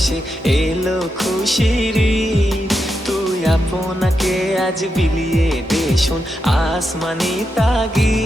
শেষে এলো খুশিরি তুই আপনাকে আজ বিলিয়ে দে শোন আসমানি তাগি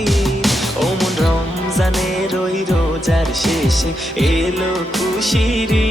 ওমন রমজানের ওই রোজার শেষে এলো খুশিরি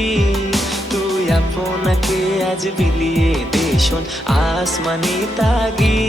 তুই আপনাকে আজ বিলিয়ে দে শোন আসমানি তাগি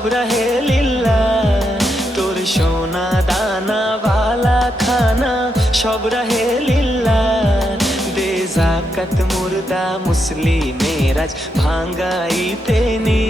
সব রাহে লিল্লা, তোর সোনা দানা বালা খানা, সব রাহে লিল্লা। দে জাকাত মুর্দা মুসলিমেরাজ ভাঙ্গাইতে নি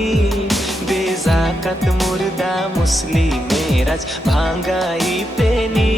দে জাকাত মুর্দা মুসলিমেরাজ ভাঙ্গাইতে নি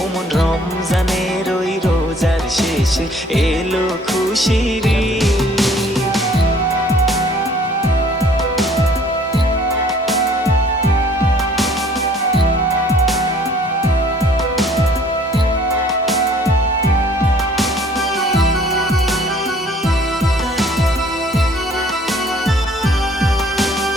ওমন রমজানের ওই রোজার শেষে এলো খুশিরি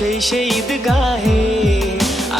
সেই সেই ঈদ গাহে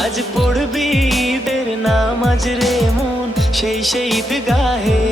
আজ পড়বি ঈদের নামাজ রে মন। সেই সেই ঈদ গাহে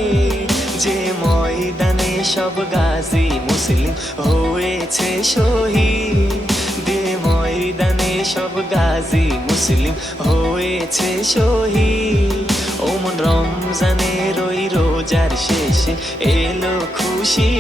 যে ময়দানে সব গাজী মুসলিম হয়েছে শহীদ। দে ময়দানে সব গাজী মুসলিম হয়েছে শহীদ। ওমন রমজানের ওই রোজার শেষে এলো খুশিরি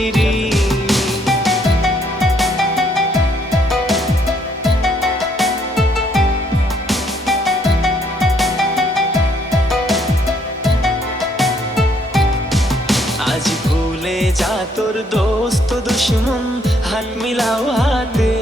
যা তোর দোস্ত দুশ্মন, হাত মিলাও হাতে।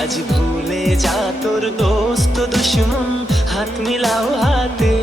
আজ ভুলে যা তোর দোস্ত দুশ্মন, হাত মিলাও হাতে।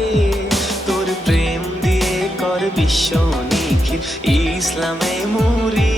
তোর প্রেম দিয়ে কর বিশ্ব নিখিল ইসলামে মুরি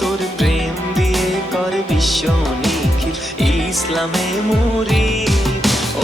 তোর প্রেম দিয়ে কর বিশ্ব নিখিল ইসলামে মুরি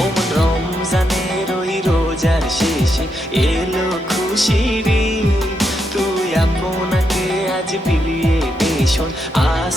ওমন রমজানের ওই রোজার শেষে এলো খুশিরি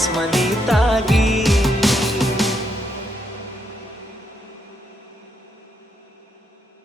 তুই